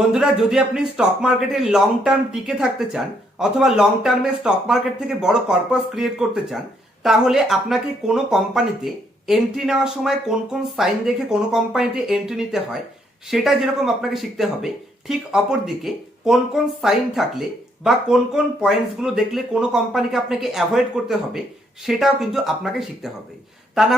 বন্ধুরা, যদি আপনি স্টক মার্কেটে লং টার্ম টিকে থাকতে চান, অথবা লং টার্মে স্টক মার্কেট থেকে বড় কর্পাস ক্রিয়েট করতে চান, তাহলে আপনাকে কোনো কোম্পানিতে এন্ট্রি নেওয়ার সময় কোন কোন সাইন দেখে কোনো কোম্পানিতে এন্ট্রি নিতে হয়, সেটা যেরকম আপনাকে শিখতে হবে, ঠিক অপর দিকে কোন কোন সাইন থাকলে বা কোন কোন পয়েন্টসগুলো দেখলে কোনো কোম্পানিকে আপনাকে অ্যাভয়েড করতে হবে, সেটাও কিন্তু আপনাকে শিখতে হবে। তা না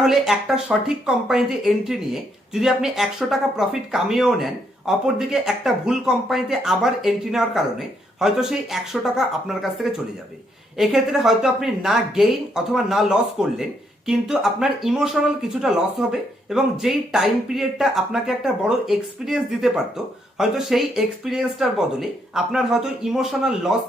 হলে একটা সঠিক কোম্পানিতে এন্ট্রি নিয়ে যদি আপনি একশো টাকা প্রফিট কামিয়েও নেন অপরদিকে একটা ভুল কোম্পানিতে আবার এন্ট্রি নেওয়ার কারণে হয়তো সেই একশো টাকা আপনার কাছ থেকে চলে যাবে। এক্ষেত্রে হয়তো আপনি না গেইন অথবা না লস করলেন, কিন্তু আপনার ইমোশনাল কিছুটা লস হবে এবং যেই টাইম পিরিয়ডটা আপনাকে একটা বড় এক্সপিরিয়েন্স দিতে পারতো, হয়তো সেই এক্সপিরিয়েন্সটার বদলে আপনার হয়তো ইমোশনাল লস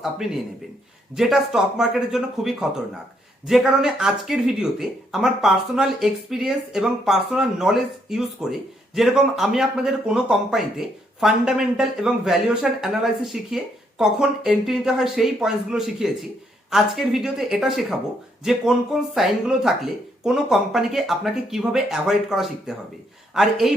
আপনি নিয়ে নেবেন, যেটা স্টক মার্কেটের জন্য খুবই খতরনাক। যে কারণে আজকের ভিডিওতে আমার পার্সোনাল এক্সপিরিয়েন্স এবং পার্সোনাল নলেজ ইউজ করে যেরকম আমি আপনাদের কোনো কোম্পানিতে ফান্ডামেন্টাল এবং ভ্যালুয়েশন অ্যানালাইসিস শিখিয়ে কখন এন্ট্রি নিতে হয় সেই পয়েন্টসগুলো শিখিয়েছি। আজকের ভিডিওতে এটা শেখাবো যে কোন কোন সাইনগুলো থাকলে কোনো কোম্পানিকে আপনাকে কীভাবে অ্যাভয়েড করা শিখতে হবে। আর এই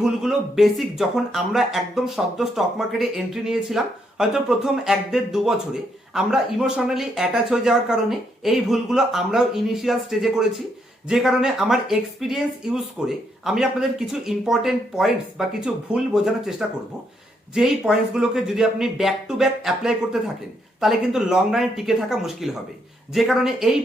ভুলগুলো বেসিক যখন আমরা একদম সদ্য স্টক মার্কেটে এন্ট্রি নিয়েছিলাম, হয়তো প্রথম এক দেড় দু বছরে আমরা ইমোশনালি অ্যাটাচ হয়ে যাওয়ার কারণে এই ভুলগুলো আমরাও ইনিশিয়াল স্টেজে করেছি। যে কারণে আমার এক্সপিরিয়েন্স ইউজ করে আমি আপনাদের কিছু ইম্পর্টেন্ট পয়েন্টস বা কিছু ভুল বোঝানোর চেষ্টা করব। যেই পয়েন্টসগুলোকে যদি আপনি ব্যাক টু ব্যাক অ্যাপ্লাই করতে থাকেন, তাহলে কিন্তু লং রানে টিকে থাকা মুশকিল হবে। যে কারণে এই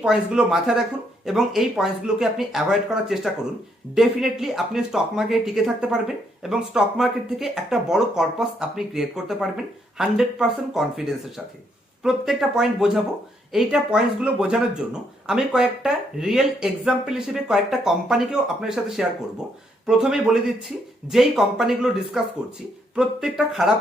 পয়েন্টসগুলো মাথায় রাখুন এবং এই পয়েন্টসগুলোকে আপনি অ্যাভয়েড করার চেষ্টা করুন। ডেফিনেটলি আপনি স্টক মার্কেটে টিকে থাকতে পারবেন এবং স্টক মার্কেট থেকে একটা বড় কর্পাস আপনি ক্রিয়েট করতে পারবেন। হান্ড্রেড পার্সেন্ট কনফিডেন্সের সাথে। প্রত্যেকটা পয়েন্ট বোঝাবো। এইটা পয়েন্টসগুলো বোঝানোর জন্য আমি কয়েকটা রিয়েল এক্সাম্পল হিসেবে কয়েকটা কোম্পানিকেও আপনার সাথে শেয়ার করব। প্রথমেই বলে দিচ্ছি, যেই কোম্পানিগুলো ডিসকাস করছি, প্রত্যেকটা খারাপ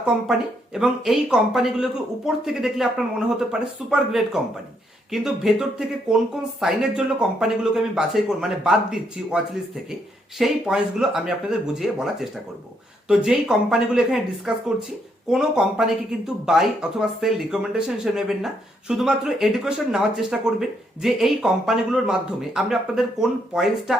কোম্পানি এবং এই কোম্পানিগুলোকে উপর থেকে দেখলে আপনার মনে হতে পারে সুপার গ্রেট কোম্পানি কিন্তু ভেতর থেকে কোন কোন সাইনের জন্য কোম্পানিগুলোকে আমি বাছাই করব মানে বাদ দিচ্ছি ওয়াচ লিস্ট থেকে, সেই পয়েন্টসগুলো আমি আপনাদের বুঝিয়ে বলার চেষ্টা করব। তো যেই কোম্পানিগুলো এখানে ডিসকাস করছি কোনো কোম্পানিকে কিন্তু বাই অথবা সেল রিকমেন্ডেশন হিসেবে নেবেন না। শুধুমাত্র এডুকেশন নেওয়ার চেষ্টা করবেন যে এই কোম্পানিগুলোর মাধ্যমে আমরা আপনাদের কোন পয়েন্টসটা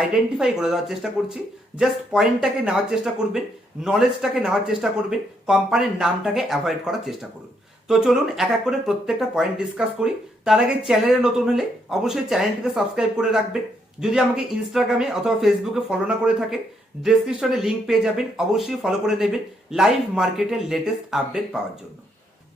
আইডেন্টিফাই করে দেওয়ার চেষ্টা করছি। জাস্ট পয়েন্টটাকে নেওয়ার চেষ্টা করবেন নলেজটাকে নেওয়ার চেষ্টা করবেন কোম্পানির নামটাকে অ্যাভয়েড করার চেষ্টা করুন। তো চলুন এক এক করে প্রত্যেকটা পয়েন্ট ডিসকাস করি। তার আগে চ্যানেলে নতুন হলে অবশ্যই চ্যানেলটিকে সাবস্ক্রাইব করে রাখবেন। যদি আমাকে ইনস্টাগ্রামে অথবা ফেসবুকে ফলো না করে থাকেন ডেসক্রিপশনে লিংক পেয়ে যাবেন। অবশ্যই ফলো করে নেবেন লাইভ মার্কেটের লেটেস্ট আপডেট পাওয়ার জন্য।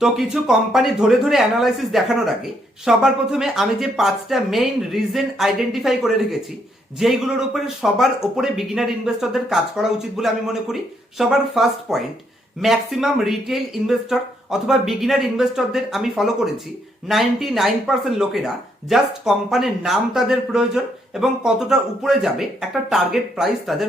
তো কিছু কোম্পানি ধরে ধরে অ্যানালাইসিস দেখানোর আগে, সবার প্রথমে আমি যে পাঁচটা মেইন রিজন আইডেন্টিফাই করে রেখেছি, যেইগুলোর উপরে সবার উপরে বিগিনার ইনভেস্টরদের কাজ করা উচিত বলে আমি মনে করি। সবার first point maximum retail investor অথবা বিগিনার ইনভেস্টরদের আমি ফলো করেছি। নাইনটি নাইন পার্সেন্ট লোকেরা জাস্ট কোম্পানির নাম তাদের প্রয়োজন এবং কতটা উপরে যাবে একটা টার্গেট প্রাইস তাদের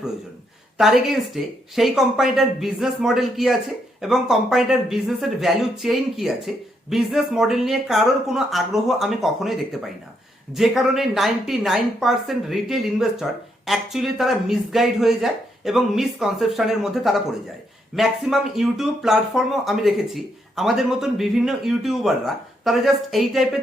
প্রয়োজন। তার এগেনস্টে সেই কোম্পানিটার বিজনেস মডেল কি আছে এবং কোম্পানিটার বিজনেসের ভ্যালু চেইন কি আছে? বিজনেস মডেল নিয়ে কারোর কোনো আগ্রহ আমি কখনোই দেখতে পাই না। যে কারণে ninety nine percent retail investor actually তারা মিসগাইড হয়ে যায় এবং মিসকনসেপশনের মধ্যে তারা পড়ে যায়। ম্যাক্সিমাম ইউটিউব প্ল্যাটফর্মও আমি দেখেছি আমাদের মতন বিভিন্ন ইউটিউবাররা তারা জাস্ট এই টাইপের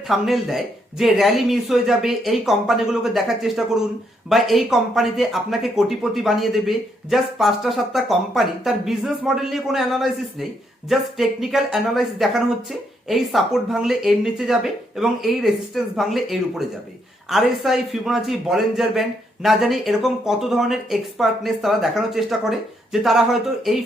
থামনেল দেয় যে র্যালি মিস হয়ে যাবে, এই কোম্পানিগুলোকে দেখার চেষ্টা করুন বা এই কোম্পানিতে আপনাকে কোটিপতি বানিয়ে দেবে। জাস্ট পাঁচটা সাতটা কোম্পানি তার বিজনেস মডেল নিয়ে কোনো অ্যানালাইসিস নেই জাস্ট টেকনিক্যাল অ্যানালাইসিস দেখানো হচ্ছে। এই সাপোর্ট ভাঙলে এর নিচে যাবে এবং এই রেজিস্ট্যান্স ভাঙলে এর উপরে যাবে। আরএসআই ফিবোনাচি বলেঞ্জার ব্যান্ড না জানি এরকম কত ধরনের এক্সপার্টনেস তারা দেখানোর চেষ্টা করে যে তারা হয়তো এই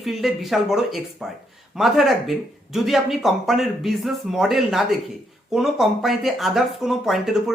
ফিল্ডে বিশাল বড় এক্সপার্ট মাথায় রাখবেন, যদি আপনি কোম্পানির বিজনেস মডেল না দেখে কোনো কোম্পানিতে আদার্স কোনো পয়েন্টের উপর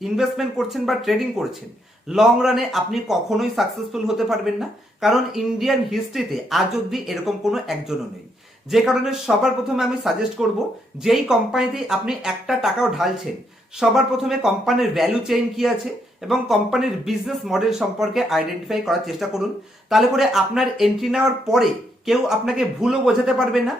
ইনভেস্টমেন্ট করছেন বা ট্রেডিং করছেন লং রানে আপনি কখনোই সাকসেসফুল হতে পারবেন না, কারণ ইন্ডিয়ান হিস্ট্রিতে আজ অব্দি এরকম কোনো একজনও নেই। যে কারণে সবার প্রথমে আমি সাজেস্ট করব, যেই কোম্পানিতে আপনি একটা টাকাও ঢালছেন সবার প্রথমে কোম্পানির ভ্যালু চেইন কি আছে এবং কোম্পানির বিজনেস মডেল সম্পর্কে আইডেন্টিফাই করার চেষ্টা করুন। তাহলে করে আপনার এন্ট্রি নেওয়ার পরে কেউ আপনাকে ভুলও বোঝাতে পারবে না।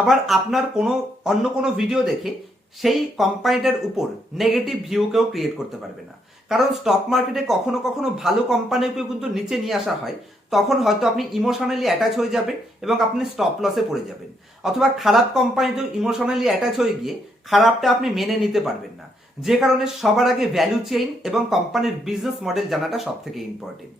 আবার আপনার কোনো, অন্য কোনো ভিডিও দেখে সেই কোম্পানিটার উপর নেগেটিভ ভিউ কেউ ক্রিয়েট করতে পারবে না। কারণ স্টক মার্কেটে কখনো কখনো ভালো কোম্পানিকেও কিন্তু নিচে নিয়ে আসা হয়। তখন হয়তো আপনি ইমোশনালি অ্যাটাচ হয়ে যাবেন এবং আপনি স্টপ লসে পড়ে যাবেন। অথবা খারাপ কোম্পানিতেও ইমোশনালি অ্যাটাচ হয়ে গিয়ে খারাপটা আপনি মেনে নিতে পারবেন না। যে কারণে সবার আগে ভ্যালু চেইন এবং কোম্পানির বিজনেস মডেল জানাটা সব থেকে ইম্পর্টেন্ট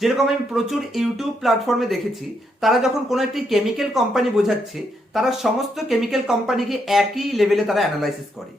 যেরকম আমি প্রচুর ইউটিউব প্ল্যাটফর্মে দেখেছি, তারা যখন কোনো একটি কেমিক্যাল কোম্পানি বোঝাচ্ছে, তারা সমস্ত কেমিক্যাল কোম্পানিকে একই লেভেলে তারা অ্যানালাইসিস করে।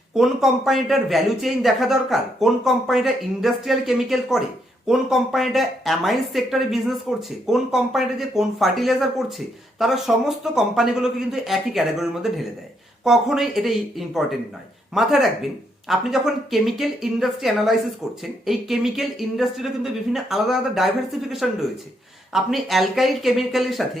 কোন কোম্পানিটার ভ্যালু চেইন দেখা দরকার? কোন কোম্পানিটা ইন্ডাস্ট্রিয়াল কেমিক্যাল করে? কোন কোম্পানিটা অ্যামাইন্স সেক্টরে বিজনেস করছে? কোন কোম্পানিটা যে কোন ফার্টিলাইজার করছে? তারা সমস্ত কোম্পানিগুলোকে কিন্তু একই ক্যাটাগরির মধ্যে ঢেলে দেয়। কখনোই এটা ইম্পর্টেন্ট নয়। মাথায় রাখবেন আপনি যখন কেমিক্যাল ইন্ডাস্ট্রি অ্যানালাইসিস করছেন, এই কেমিক্যাল ইন্ডাস্ট্রিরও কিন্তু বিভিন্ন আলাদা আলাদা ডাইভার্সিফিকেশন রয়েছে। আপনি অ্যালকাইল কেমিক্যালের সাথে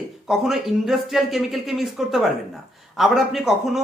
কখনো ইন্ডাস্ট্রিয়াল কেমিক্যালকে মিক্স করতে পারবেন না। আবার আপনি কখনো,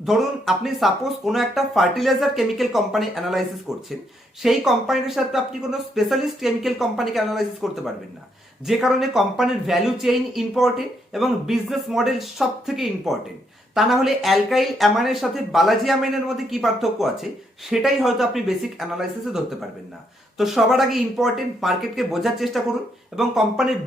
ধরুন, আপনি সাপোজ কোনো একটা ফার্টিলাইজার কেমিক্যাল কোম্পানি অ্যানালাইসিস করছেন, সেই কোম্পানির সাথে আপনি কোনো স্পেশালিস্ট কেমিক্যাল কোম্পানিকে অ্যানালাইসিস করতে পারবেন না। যে কারণে কোম্পানির ভ্যালু চেইন ইম্পর্টেন্ট এবং বিজনেস মডেল সব থেকে ইম্পর্টেন্ট তা না হলে অ্যালকাইল অ্যামানের সাথে বালাজি অ্যামাইনের মধ্যে কি পার্থক্য আছে? সেটাই হয়তো আপনি বেসিক অ্যানালাইসিসে ধরতে পারবেন না। তো সবার আগে ইম্পর্টেন্ট মার্কেটকে বোঝার চেষ্টা করুন এবং কোম্পানির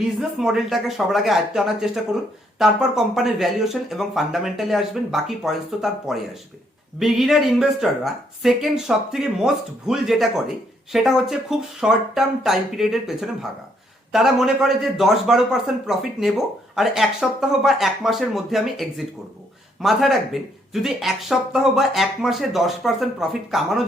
বিজনেস মডেলটাকে সবার আগে আয়ত্তে আনার চেষ্টা করুন। তারপর কোম্পানির ভ্যালুয়েশন এবং ফান্ডামেন্টালে আসবেন, বাকি পয়েন্টস তো তার পরে আসবে। বিগিনার ইনভেস্টররা সেকেন্ড সব থেকে মোস্ট ভুল যেটা করে, সেটা হচ্ছে খুব শর্ট টার্ম টাইম পিরিয়ডের পেছনে ভাগা। তারা মনে করে যে দশ বারো পার্সেন্ট প্রফিট নেব আর এক সপ্তাহ বা এক মাসের মধ্যে আমি এক্সিট করব। মাথায় রাখবেন, যদি এক সপ্তাহ বা এক মাসে দশ পার্সেন্ট প্রফিট কামানো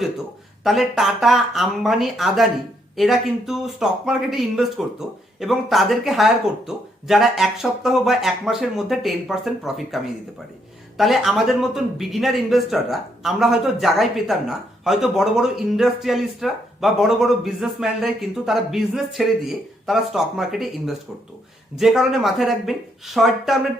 যেত, তাহলে টাটা, আম্বানি, আদানি এরা কিন্তু স্টক মার্কেটে ইনভেস্ট করতো এবং তাদেরকে হায়ার করতো, যারা এক সপ্তাহ বা এক মাসের মধ্যে টেন পার্সেন্ট প্রফিট কামিয়ে দিতে পারে। তাহলে আমাদের মতন বিগিনার ইনভেস্টররা আমরা হয়তো জায়গায় পেতাম না, হয়তো বড় বড় ইন্ডাস্ট্রিয়ালিস্টরা বা বড় বড় বিজনেসম্যানরাই কিন্তু তারা বিজনেস ছেড়ে দিয়ে তারা স্টক মার্কেটে ইনভেস্ট করতো। যে কারণে মাথায় রাখবেন শর্ট টার্মের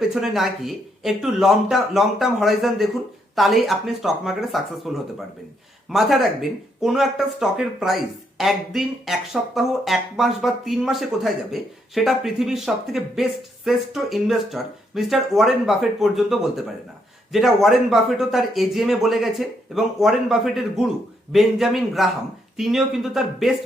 পেছনে না গিয়ে একটু long term long term horizon দেখুন, তাহলেই আপনি স্টক মার্কেটে সাকসেসফুল হতে পারবেন। মাথায় রাখবেন, কোনো একটা স্টকের প্রাইস একদিন, এক সপ্তাহ, এক মাস বা তিন মাসে কোথায় যাবে, সেটা পৃথিবীর সব থেকে বেস্ট শ্রেষ্ঠ ইনভেস্টর মিস্টার ওয়ারেন বাফেট পর্যন্ত বলতে পারে না। যেটা ওয়ারেন বাফেটও তার এজিএম বলে গেছেন এবং ওয়ারেন বাফেটের গুরু বেঞ্জামিন গ্রাহাম, তিনিও কিন্তু তার বেস্ট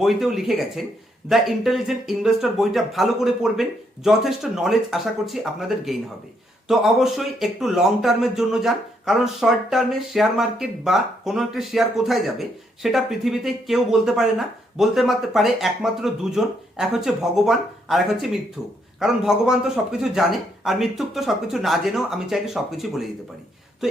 বইতেও লিখে গেছেন। দ্য ইন্টেলিজেন্ট ইনভেস্টর বইটা ভালো করে পড়বেন, যথেষ্ট নলেজ আশা করছি আপনাদের গেইন হবে। তো অবশ্যই একটু লং টার্মের জন্য যান, কারণ শর্ট টার্মে শেয়ার মার্কেট বা কোনো একটা শেয়ার কোথায় যাবে সেটা পৃথিবীতে কেউ বলতে পারে না, বলতে পারে একমাত্র দুজন, এক হচ্ছে ভগবান আর এক হচ্ছে মিথ্যুক। কারণ ভগবান তো সবকিছু জানে আর মিথ্যুক তো সবকিছু না জেনেও আমি চাইলে সবকিছু বলে দিতে পারি। তো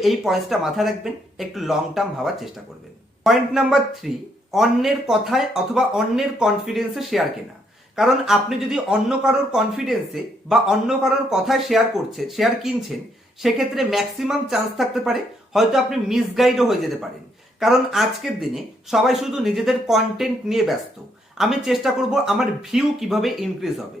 এই পয়েন্টসটা মাথায় রাখবেন, একটু লং টার্ম ভাবার চেষ্টা করবেন। পয়েন্ট নাম্বার থ্রি অন্যের কথায় অথবা অন্যের কনফিডেন্সে শেয়ার কেনা। কারণ আপনি যদি অন্য কারোর কনফিডেন্সে বা অন্য কারোর কথায় শেয়ার করছেন শেয়ার কিনছেন, সেক্ষেত্রে ম্যাক্সিমাম চান্স থাকতে পারে, হয়তো আপনি মিসগাইডও হয়ে যেতে পারেন। কারণ আজকের দিনে সবাই শুধু নিজেদের কন্টেন্ট নিয়ে ব্যস্ত। আমি চেষ্টা করব আমার ভিউ কীভাবে ইনক্রিজ হবে।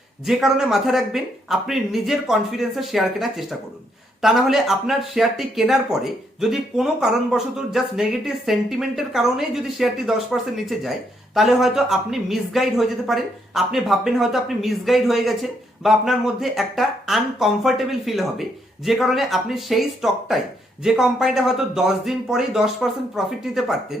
যে কারণে মাথায় রাখবেন, আপনি নিজের কনফিডেন্সে শেয়ার কেনার চেষ্টা করুন। তা না হলে আপনার শেয়ারটি কেনার পরে যদি কোনো কারণবশত জাস্ট নেগেটিভ সেন্টিমেন্টের কারণেই যদি শেয়ারটি দশ পার্সেন্ট নিচে যায়, তাহলে হয়তো আপনি মিসগাইড হয়ে যেতে পারেন। আপনি ভাববেন হয়তো আপনি মিসগাইড হয়ে গেছেন বা আপনার মধ্যে একটা আনকমফর্টেবল ফিল হবে। যে কারণে আপনি সেই স্টকটাই যে কোম্পানিটা হয়তো দশ দিন পরেই দশ পার্সেন্ট প্রফিট নিতে পারতেন,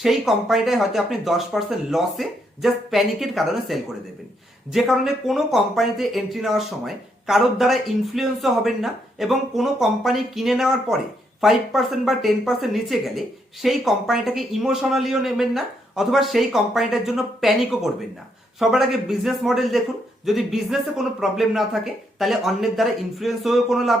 সেই কোম্পানিটাই হয়তো আপনি দশ পার্সেন্ট লসে জাস্ট প্যানিকের কারণে সেল করে দেবেন। যে কারণে কোনো কোম্পানিতে এন্ট্রি নেওয়ার সময় কারোর দ্বারা ইনফ্লুয়েন্সও হবেন না এবং কোনো কোম্পানি কিনে নেওয়ার পরে ফাইভ পার্সেন্ট বা টেন পার্সেন্ট নিচে গেলে সেই কোম্পানিটাকে ইমোশনালিও নেবেন না অথবা সেই কোম্পানিটার জন্য প্যানিকও করবেন না। সবার আগে বিজনেস মডেল দেখুন। যদি বিজনেসে কোনো প্রবলেম না থাকে, তাহলে অন্যের দ্বারা ইনফ্লুয়েন্স হয়েও কোনো লাভ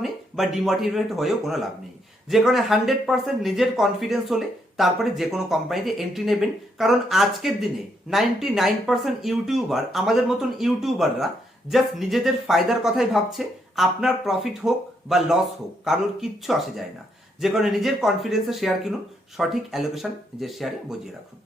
নেই বা ডিমোটিভেট হয়েও কোনো লাভ নেই। যে কারণে হান্ড্রেড পার্সেন্ট নিজের কনফিডেন্স হলে তারপরে যে কোনো কোম্পানিতে এন্ট্রি নেবেন। কারণ আজকের দিনে নাইনটি নাইন পার্সেন্ট ইউটিউবার আমাদের মতন ইউটিউবাররা জাস্ট নিজেদের ফায়দার কথাই ভাবছে। আপনার প্রফিট হোক বা লস হোক, কারোর কিচ্ছু আসে যায় না। যে কারণে নিজের কনফিডেন্সে শেয়ার কিনুন, সঠিক অ্যালোকেশন নিজের শেয়ারে বুঝিয়ে রাখুন।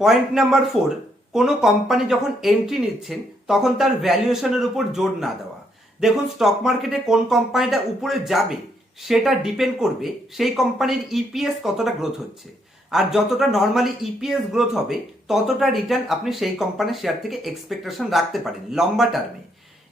পয়েন্ট নাম্বার ফোর কোনো কোম্পানি যখন এন্ট্রি নিচ্ছেন, তখন তার ভ্যালুয়েশনের উপর জোর না দেওয়া। দেখুন স্টক মার্কেটে কোন কোম্পানিটা উপরে যাবে সেটা ডিপেন্ড করবে সেই কোম্পানির ইপিএস কতটা গ্রোথ হচ্ছে। আর যতটা নর্মালি ইপিএস গ্রোথ হবে, ততটা রিটার্ন আপনি সেই কোম্পানির শেয়ার থেকে এক্সপেকটেশন রাখতে পারেন লম্বা টার্মে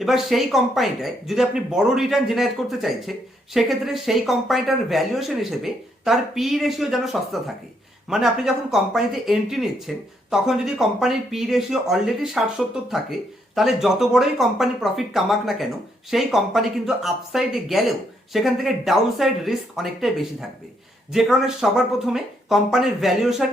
এবার সেই কোম্পানিটায় যদি আপনি বড় রিটার্ন জেনারেট করতে চাইছেন, সেক্ষেত্রে সেই কোম্পানিটার ভ্যালুয়েশন হিসেবে তার পি রেশিও যেন সস্তা থাকে। মানে আপনি যখন কোম্পানিতে এন্ট্রি নিচ্ছেন, তখন যদি কোম্পানির পি রেশিও অলরেডি ষাট সত্তর থাকে, তাহলে যত বড়ই কোম্পানি প্রফিট কামাক না কেন, সেই কোম্পানি কিন্তু আপসাইডে গেলেও সেখান থেকে ডাউন সাইড রিস্ক অনেকটাই বেশি থাকবে। যে কারণে সবার প্রথমে কোম্পানির ভ্যালুয়েশন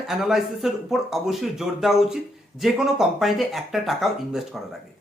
অ্যানালাইসিসের উপর অবশ্যই জোর দেওয়া উচিত। যে কোনো কোম্পানিতে একটা টাকাও ইনভেস্ট করার আগে।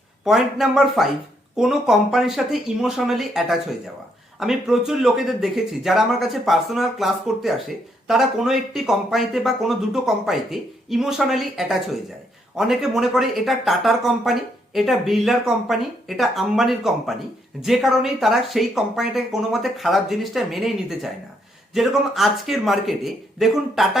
পয়েন্ট নাম্বার ফাইভ কোনো কোম্পানির সাথে ইমোশনালি অ্যাটাচ হয়ে যাওয়া। আমি প্রচুর লোকেদের দেখেছি, যারা আমার কাছে পার্সোনাল ক্লাস করতে আসে, তারা কোনো একটি কোম্পানিতে বা কোনো দুটো কোম্পানিতে ইমোশনালি অ্যাটাচ হয়ে যায়। অনেকে মনে করে এটা টাটার কোম্পানি এটা বিড়লার কোম্পানি, এটা আম্বানির কোম্পানি। যে কারণেই তারা সেই কোম্পানিটাকে কোনো মতে খারাপ জিনিসটা মেনেই নিতে চায় না। যেরকম আজকের মার্কেটে, দেখুন টাটা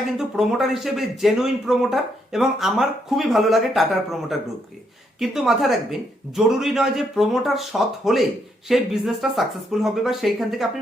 কিন্তু প্রোমোটার হিসেবে জেনুইন প্রোমোটার এবং আমার খুবই ভালো লাগে টাটার প্রোমোটার গ্রুপকে। কিন্তু মাথায় রাখবেন, জরুরি নয় যে প্রোমোটার সৎ হলেই সেই বিজনেসটা সাকসেসফুল হবে বা সেইখান থেকে আপনি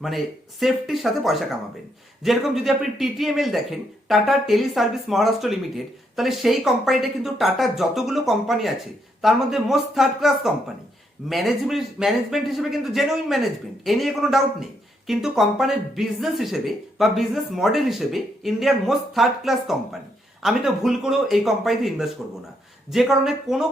মানে সেফটির সাথে পয়সা কামাবেন। যেরকম যদি আপনি টিটিএমএল দেখেন, Tata tele service Maharashtra limited, তাহলে সেই কোম্পানিটা কিন্তু টাটার যতগুলো কোম্পানি আছে তার মধ্যে most third class company management management হিসেবে কিন্তু জেনুইন ম্যানেজমেন্ট এ নিয়ে কোনো ডাউট নেই। কিন্তু কোম্পানির বিজনেস হিসেবে বা বিজনেস মডেল হিসেবে ইন্ডিয়ার মোস্ট থার্ড ক্লাস কোম্পানি আমি তো ভুল করেও এই কোম্পানিতে ইনভেস্ট করব না। যে কারণে কোনো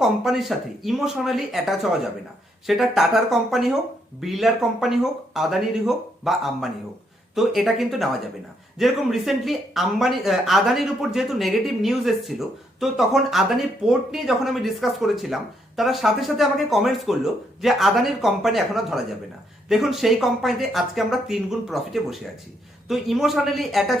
কোম্পানির সাথে ইমোশনালি অ্যাটাচ হওয়া যাবে না। সেটা টাটার কোম্পানি হোক বিড়লার কোম্পানি হোক আদানির হোক বা আম্বানি হোক। তো এটা কিন্তু নেওয়া যাবে না। যেরকম রিসেন্টলি আম্বানি আদানির উপর যেহেতু নেগেটিভ নিউজ এসেছিল, তো তখন আদানির পোর্ট নিয়ে যখন আমি ডিসকাস করেছিলাম, তারা সাথে সাথে আমাকে কমেন্টস করল যে আদানির কোম্পানি এখন ধরা যাবে না। দেখুন, সেই কোম্পানিতে আজকে আমরা তিন গুণ প্রফিটে বসে আছি। তো ইমোশনালি অ্যাটাচ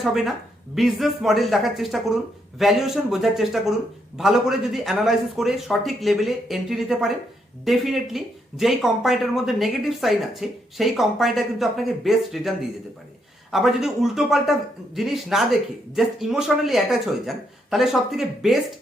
হবে না। বিজনেস মডেল দেখার চেষ্টা করুন ভ্যালুয়েশন বোঝার চেষ্টা করুন, ভালো করে যদি অ্যানালাইসিস করে সঠিক লেভেলে এন্ট্রি নিতে পারেন ডেফিনেটলি যেই কোম্পানিটার মধ্যে নেগেটিভ সাইন আছে, সেই কোম্পানিটা কিন্তু আপনাকে বেস্ট রিটার্ন দিয়ে যেতে পারে। আবার যদি উল্টো পাল্টা জিনিস না দেখে জাস্ট ইমোশনালি অ্যাটাচ হয়ে যান, তাহলে সব থেকে বেস্ট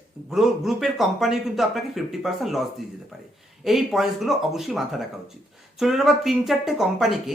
গ্রুপের কোম্পানি কিন্তু আপনাকে ফিফটি পার্সেন্ট লস দিয়ে যেতে পারে। এই পয়েন্টসগুলো অবশ্যই মাথা রাখা উচিত। চলুন আবার তিন চারটে কোম্পানিকে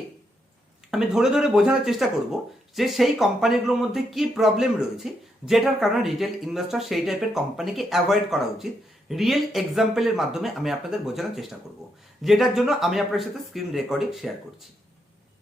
আমি ধরে ধরে বোঝানোর চেষ্টা করব যে সেই কোম্পানিগুলোর মধ্যে কি প্রবলেম রয়েছে, যেটার কারণে রিটেল ইনভেস্টর সেই টাইপের কোম্পানিকে অ্যাভয়েড করা উচিত। রিয়েল এক্সাম্পলের মাধ্যমে আমি আপনাদের বোঝানোর চেষ্টা করব। যেটার জন্য আমি আপনার সাথে স্ক্রিন রেকর্ডিং শেয়ার করছি।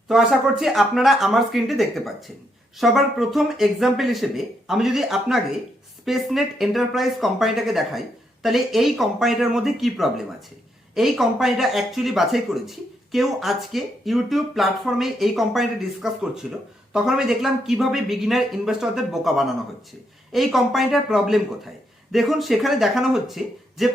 তো আশা করছি আপনারা আমার স্ক্রিনটি দেখতে পাচ্ছেন। সবার প্রথম এক্সাম্পল হিসেবে আমি যদি আপনাকে স্পেসনেট এন্টারপ্রাইজ কোম্পানিটাকে দেখাই, তাহলে এই কোম্পানিটার মধ্যে কি প্রবলেম আছে? এই কোম্পানিটা অ্যাকচুয়ালি বাছাই করেছি। কেউ আজকে ইউটিউব প্ল্যাটফর্মে এই কোম্পানিটা ডিসকাস করছিল। তখন আমি দেখলাম কীভাবে বিগিনার ইনভেস্টরদের বোকা বানানো হচ্ছে। এই কোম্পানিটার প্রবলেম কোথায়? দেখুন, সেখানে দেখানো হচ্ছে যে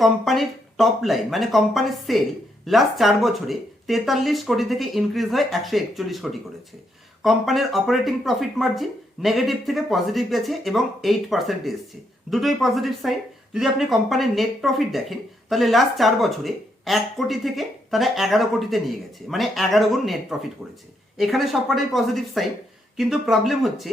কোম্পানির টপ লাইন মানে কোম্পানির সেল লাস্ট চার বছরে তেতাল্লিশ কোটি থেকে ইনক্রিজ হয়, একশো একচল্লিশ কোটি করেছে। কোম্পানির অপারেটিং প্রফিট মার্জিন নেগেটিভ থেকে পজিটিভ গেছে এবং এইট পার্সেন্ট এসছে। দুটোই পজিটিভ সাইন যদি আপনি কোম্পানির নেট প্রফিট দেখেন, তাহলে লাস্ট চার বছরে এক কোটি থেকে তারা এগারো কোটিতে নিয়ে গেছে মানে এগারো গুণ নেট প্রফিট করেছে। এখানে সবকটাই পজিটিভ সাইন কিন্তু প্রবলেম হচ্ছে,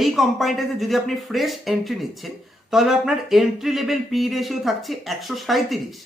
এই কোম্পানিটাতে যদি আপনি ফ্রেশ এন্ট্রি নিচ্ছেন তবে আপনার এন্ট্রি লেভেল পি রেশিও থাকছে একশো সাঁত্রিশ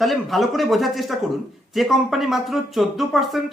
তাহলে ভালো করে বোঝার চেষ্টা করুন যে কোম্পানি মাত্র চোদ্দ percent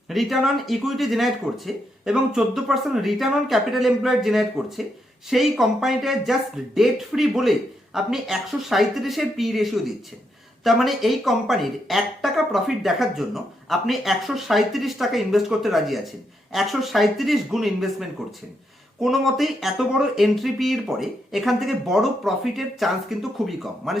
return on equity generate করছে এবং চোদ্দ percent return on capital employed generate করছে, সেই কোম্পানিটায় জাস্ট ডেট ফ্রি বলে আপনি একশো সাঁত্রিশের পি রেশিও দিচ্ছেন। তার মানে এই কোম্পানির এক টাকা প্রফিট দেখার জন্য আপনি একশো সাঁত্রিশ টাকা ইনভেস্ট করতে রাজি আছেন, একশো সাঁত্রিশ গুণ ইনভেস্টমেন্ট করছেন। কোনো মতেই এত বড় এন্ট্রি পির পরে এখান থেকে বড় প্রফিটের চান্স কিন্তু খুবই কম মানে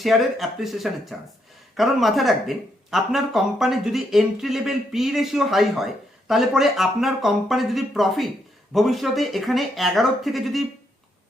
শেয়ারের অ্যাপ্রিসিয়েশনের চান্স কারণ মাথায় রাখবেন আপনার কোম্পানির যদি entry level P ratio high হয়, তাহলে পরে আপনার কোম্পানি যদি প্রফিট ভবিষ্যতে এখানে এগারো থেকে যদি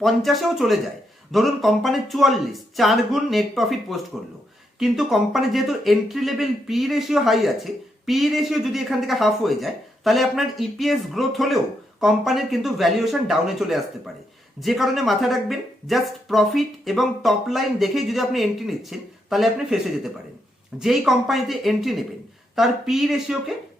পঞ্চাশেও চলে যায়, ধরুন কোম্পানির চুয়াল্লিশ, চার গুণ নেট প্রফিট পোস্ট করল। কিন্তু কোম্পানি যেহেতু entry level P ratio high আছে পি রেশিও যদি এখান থেকে হাফ হয়ে যায়, তাহলে আপনার ইপিএস গ্রোথ হলেও কোম্পানির কিন্তু ভ্যালুয়েশন ডাউনে চলে আসতে পারে। যে কারণে মাথায় রাখবেন জাস্ট প্রফিট এবং টপ লাইন দেখেই যদি আপনি এন্ট্রি নিচ্ছেন, তাহলে আপনি ফেসে যেতে পারেন। যেই কোম্পানিতে এন্ট্রি নেবেন, তার পি রেশিওকে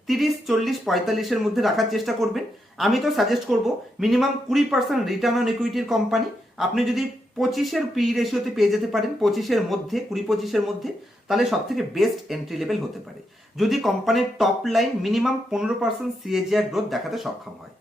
তিরিশ, চল্লিশ পঁয়তাল্লিশের মধ্যে রাখার চেষ্টা করবেন। আমি তো সাজেস্ট করব মিনিমাম কুড়ি পার্সেন্ট রিটার্ন অন ইকুইটির কোম্পানি আপনি যদি পঁচিশের পি রেশিওতে পেয়ে যেতে পারেন, পঁচিশের মধ্যে, কুড়ি, পঁচিশের মধ্যে, তাহলে সব থেকে বেস্ট এন্ট্রি লেভেল হতে পারে। যদি কোম্পানির টপ লাইন মিনিমাম পনেরো পার্সেন্ট সিএজিআর গ্রোথ দেখাতে সক্ষম হয়।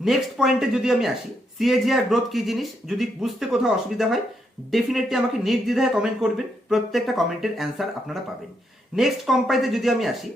নেক্সট পয়েন্টে যদি আমি আসি সিএজিআর গ্রোথ কি জিনিস? যদি বুঝতে কোথাও অসুবিধা হয় ডেফিনেটলি আমাকে নির্দ্বিধায় কমেন্ট করবেন, প্রত্যেকটা কমেন্টের অ্যান্সার আপনারা পাবেন। নেক্সট কোম্পানিতে যদি আমি আসি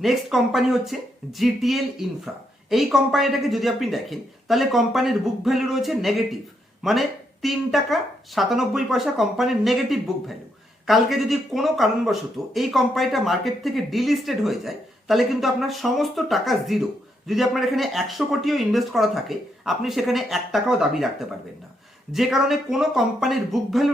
নেক্সট কোম্পানি হচ্ছে জিটিএল ইনফ্রা এই কোম্পানিটাকে যদি আপনি দেখেন, তাহলে কোম্পানির বুক ভ্যালু রয়েছে নেগেটিভ মানে তিন টাকা সাতানব্বই পয়সা কোম্পানির নেগেটিভ বুক ভ্যালু কালকে যদি কোনো কারণবশত এই কোম্পানিটা মার্কেট থেকে ডিলিস্টেড হয়ে যায়, তাহলে কিন্তু আপনার সমস্ত টাকা জিরো যদি আপনার এখানে একশো কোটিও ইনভেস্ট করা থাকে, আপনি সেখানে এক টাকাও দাবি রাখতে পারবেন না। যে কারণে কোনো কোম্পানির বুক ভ্যালু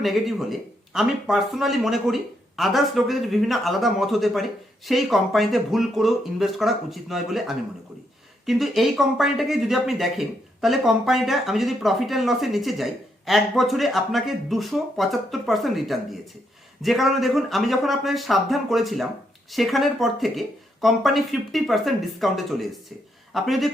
নেগেটিভ হলে আমি পার্সোনালি মনে করি আদার্স লোকেদের বিভিন্ন আলাদা মত হতে পারে, সেই কোম্পানিতে ভুল করেও ইনভেস্ট করা উচিত নয় বলে আমি মনে করি। কিন্তু এই কোম্পানিটাকে যদি আপনি দেখেন, তাহলে কোম্পানিটা আমি যদি প্রফিট অ্যান্ড লসের নিচে যাই, এক বছরে আপনাকে দুশো পঁচাত্তর পার্সেন্ট রিটার্ন দিয়েছে। যে কারণে দেখুন, আমি যখন আপনাকে সাবধান করেছিলাম, সেখানের পর থেকে কোম্পানি ফিফটি পার্সেন্ট ডিসকাউন্টে চলে এসছে। আপনি যদি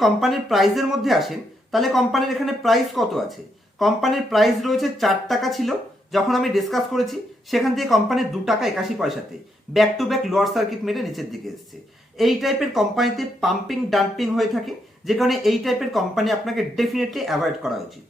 কোম্পানির প্রাইসের মধ্যে আসেন, তাহলে কোম্পানির এখানে প্রাইস কত আছে? কোম্পানির প্রাইস রয়েছে চার টাকা ছিল, যখন আমি ডিসকাস করেছি, সেখান থেকে কোম্পানির দু টাকা একাশি পয়সাতে back to back lower circuit মেরে নিচের দিকে এসছে। এই টাইপের কোম্পানিতে পাম্পিং ডাম্পিং হয়ে থাকে, যে কারণে এই টাইপের কোম্পানি আপনাকে ডেফিনেটলি অ্যাভয়েড করা উচিত।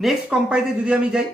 নেক্সট কোম্পানিতে যদি আমি যাই,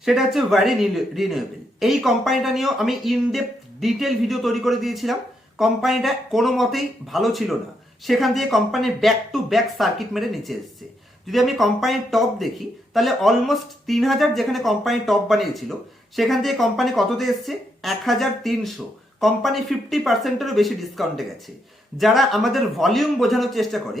সেটা হচ্ছে ভ্যারি রিনিউয়েবল এই কোম্পানিটা নিয়েও আমি ইনডেপ ডিটেল ভিডিও তৈরি করে দিয়েছিলাম। কোম্পানিটা কোনো মতেই ভালো ছিল না। সেখান থেকে কোম্পানির ব্যাক টু ব্যাক সার্কিট মেরে নিচে এসছে। যদি আমি কোম্পানির টপ দেখি, তাহলে অলমোস্ট তিন হাজার যেখানে কোম্পানি টপ বানিয়েছিল, সেখান থেকে কোম্পানি কততে এসছে? এক হাজার তিনশো কোম্পানি ফিফটি পার্সেন্টেরও বেশি ডিসকাউন্টে গেছে। যারা আমাদের ভলিউম বোঝানোর চেষ্টা করে,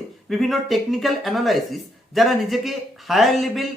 বিভিন্ন টেকনিক্যাল অ্যানালাইসিস যারা নিজেকে হায়ার লেভেল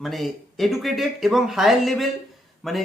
মানে এডুকেটেড এবং হায়ার লেভেল মানে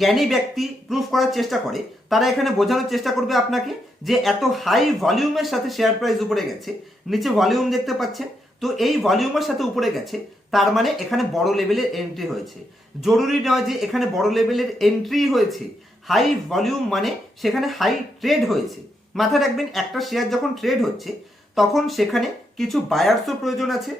জ্ঞানী ব্যক্তি প্রুফ করার চেষ্টা করে, তারা এখানে বোঝানোর চেষ্টা করবে আপনাকে যে এত হাই ভলিউমের সাথে শেয়ার প্রাইস উপরে গেছে, নিচে ভলিউম দেখতে পাচ্ছেন তো এই ভলিউমের সাথে উপরে গেছে, তার মানে এখানে বড় লেভেলের এন্ট্রি হয়েছে। জরুরি নয় যে এখানে বড় লেভেলের এন্ট্রি হয়েছে। হাই ভলিউম মানে সেখানে হাই ট্রেড হয়েছে। মাথায় রাখবেন, একটা শেয়ার যখন ট্রেড হচ্ছে, তখন সেখানে কিছু বায়ার্সও প্রয়োজন আছে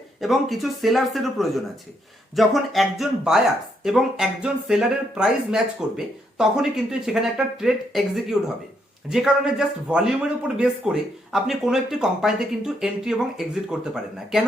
এবং কিছু সেলার্সেরও প্রয়োজন আছে। যখন একজন বায়ার্স এবং একজন সেলারের প্রাইস ম্যাচ করবে, তখনই কিন্তু সেখানে একটা ট্রেড এক্সিকিউট হবে। যে কারণে জাস্ট ভলিউমের উপর বেস করে আপনি কোনো একটি কোম্পানিতে কিন্তু এন্ট্রি এবং এক্সিট করতে পারেন না। কেন?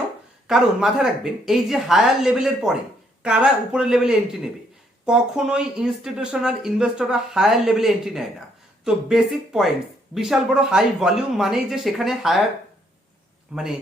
কারণ মাথায় রাখবেন, এই যে হায়ার লেভেলের পরে কারা উপরের লেভেলে এন্ট্রি নেবে? কখনোই ইনস্টিটিউশনাল ইনভেস্টররা হায়ার লেভেলে এন্ট্রি নেয় না। তো বেসিক পয়েন্টস বিশাল বড় হাই ভলিউম মানেই যে সেখানে হায়ার মানে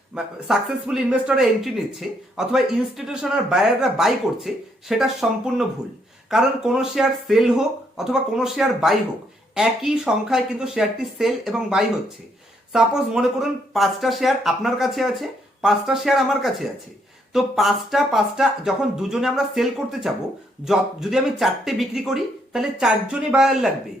সাকসেসফুল ইনভেস্টররা এন্ট্রি নিচ্ছে অথবা ইনস্টিটিউশনাল বায়াররা বাই করছে, সেটা সম্পূর্ণ ভুল। কারণ কোনো শেয়ার সেল হোক অথবা কোনো শেয়ার বাই হোক একই সংখ্যায় কিন্তু শেয়ারটি সেল এবং বাই হচ্ছে। সাপোজ মনে করুন পাঁচটা শেয়ার আপনার কাছে আছে, পাঁচটা শেয়ার আমার কাছে আছে। তো পাঁচটা পাঁচটা যখন দুজনে আমরা সেল করতে চাবো য- যদি আমি চারটে বিক্রি করি, তাহলে চারজনই বায়ার লাগবে।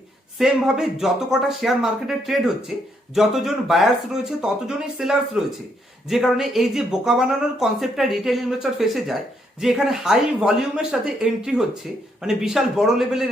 সেম ভাবে যত কটা শেয়ার মার্কেটে ট্রেড হচ্ছে, যতজন বায়ার্স রয়েছে, ততজনই সেলার্স রয়েছে। যে কারণে এই যে বোকা বানানোর কনসেপ্টটা রিটেল ইনভেস্টর ফেসে যায় যে এখানে হাই ভলিউমের সাথে এন্ট্রি হচ্ছে মানে বিশাল বড় লেভেলের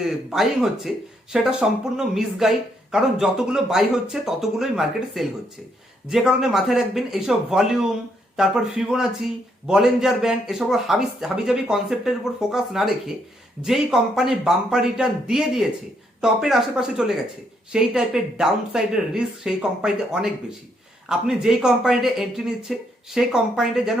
বাইং হচ্ছে, সেটা সম্পূর্ণ মিসগাইড কারণ যতগুলো বাই হচ্ছে, ততগুলোই মার্কেটে সেল হচ্ছে। যে কারণে মাথায় রাখবেন, এইসব ভলিউম তারপর ফিবোনাচি বলেঞ্জার ব্যান্ড এসব হাবি হাবিজাবি কনসেপ্টের উপর ফোকাস না রেখে, যেই কোম্পানি বাম্পার রিটার্ন দিয়ে দিয়েছে টপের আশেপাশে চলে গেছে, সেই টাইপের ডাউন সাইডের রিস্ক সেই কোম্পানিতে অনেক বেশি। আপনি যেই কোম্পানিতে এন্ট্রি নিচ্ছে, সেই কোম্পানিতে যেন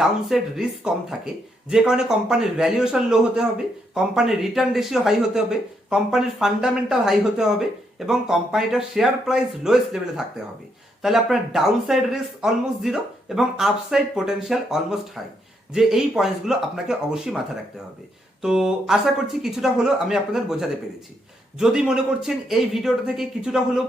ডাউন সাইড রিস্ক কম থাকে যে কারণে কোম্পানির ভ্যালুয়েশন লো হতে হবে কোম্পানির রিটার্ন রেশিও হাই হতে হবে কোম্পানির ফান্ডামেন্টাল হাই হতে হবে এবং কোম্পানিটার শেয়ার প্রাইস লোয়েস্ট লেভেলে থাকতে হবে। তাহলে আপনার down side risk almost zero এবং আপসাইড পোটেনশিয়াল অলমোস্ট হাই যে এই পয়েন্টসগুলো আপনাকে অবশ্যই মাথায় রাখতে হবে। তো আশা করছি কিছুটা হলেও আমি আপনাদের বোঝাতে পেরেছি। যদি মনে করছেন এই ভিডিওটা থেকে কিছুটা হলেও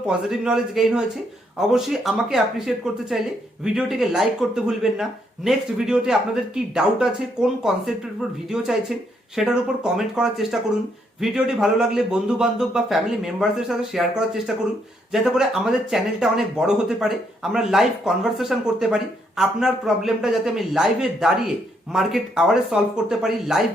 পজিটিভ নলেজ গেইন হয়েছে, অবশ্যই আমাকে অ্যাপ্রিসিয়েট করতে চাইলে ভিডিওটিকে লাইক করতে ভুলবেন না। নেক্সট ভিডিওতে আপনাদের কি ডাউট আছে, কোন কনসেপ্টের উপর ভিডিও চাইছেন, সেটার উপর কমেন্ট করার চেষ্টা করুন। ভিডিওটি ভালো লাগলে বন্ধু বান্ধব বা ফ্যামিলি মেম্বারসদের সাথে শেয়ার করার চেষ্টা করুন, যাতে করে আমাদের চ্যানেলটা অনেক বড় হতে পারে, আমরা লাইভ কনভারসেশন করতে পারি। আপনার প্রবলেমটা যাতে আমি লাইভে দাঁড়িয়ে মার্কেট আওয়ারে সলভ করতে পারি লাইভ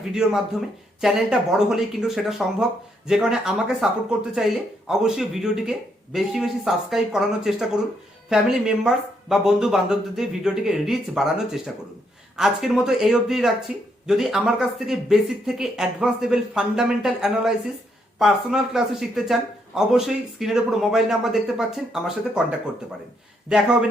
ভিডিওর মাধ্যমে। চ্যানেলটা বড় হলেই কিন্তু সেটা সম্ভব। যে কারণে আমাকে সাপোর্ট করতে চাইলে অবশ্যই ভিডিওটিকে বেশি বেশি সাবস্ক্রাইব করানোর চেষ্টা করুন। ফ্যামিলি মেম্বার্স বা বন্ধু বান্ধবদের দিয়ে ভিডিওটিকে রিচ বাড়ানোর চেষ্টা করুন। আজকের মতো এই অবধিই রাখছি। যদি আমার কাছ থেকে বেসিক থেকে advance level fundamental analysis personal ক্লাসে শিখতে চান, অবশ্যই স্ক্রিনের উপর মোবাইল নাম্বার দেখতে পাচ্ছেন, আমার সাথে কন্ট্যাক্ট করতে পারেন। দেখা হবে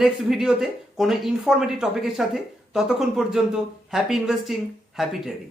নেক্সট ভিডিওতে কোনো ইনফরমেটিভ টপিকের সাথে। ততক্ষণ পর্যন্ত হ্যাপি ইনভেস্টিং হ্যাপি ট্রেডিং